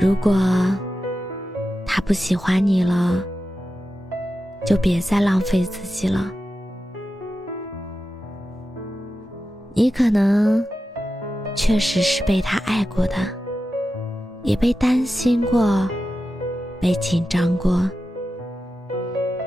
如果他不喜欢你了，就别再浪费自己了。你可能确实是被他爱过的，也被担心过，被紧张过。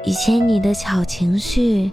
以前你的小情绪，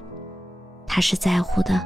他是在乎的；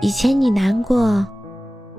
以前你难过，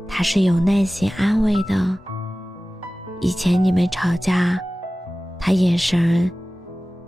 他是有耐心安慰的。以前你们吵架，他眼神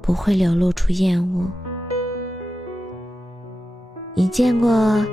不会流露出厌恶。你见过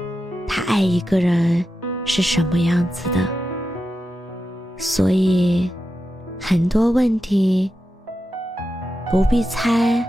他爱一个人是什么样子的，所以很多问题不必猜，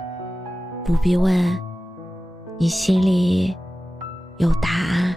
不必问，你心里有答案。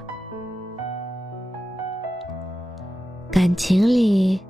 感情里。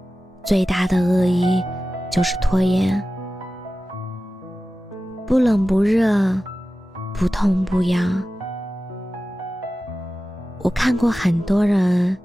最大的恶意就是拖延，不冷不热，不痛不痒。我看过很多人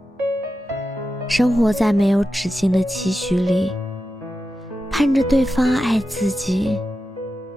生活在没有止境的期许里，盼着对方爱自己，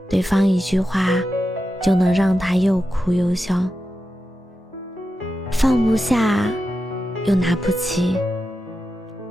对方一句话就能让他又哭又笑，放不下又拿不起。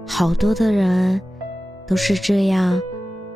好多的人都是这样，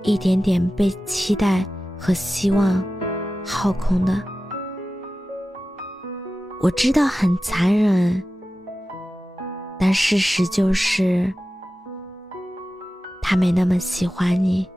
一点点被期待和希望耗空的。我知道很残忍，但事实就是，他没那么喜欢你。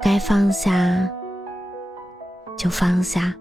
该放下就放下，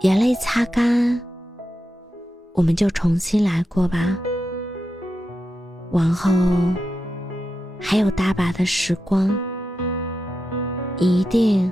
眼泪擦干。我们就重新来过吧。往后还有大把的时光，一定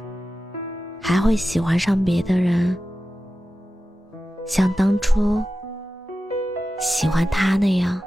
还会喜欢上别的人，像当初喜欢他那样。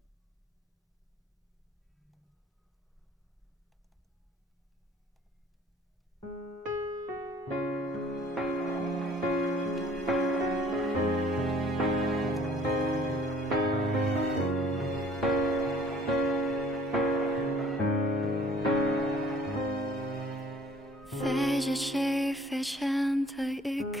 飞机起飞前的一刻，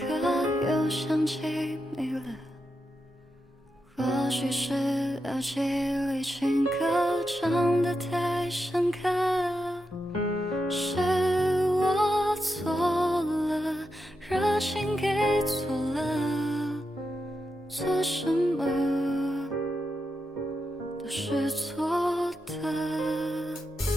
又想起你了。或许是耳机里情歌唱得太深刻，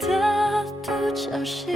的独角戏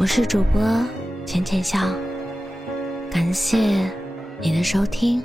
我是主播浅浅笑感谢你的收听。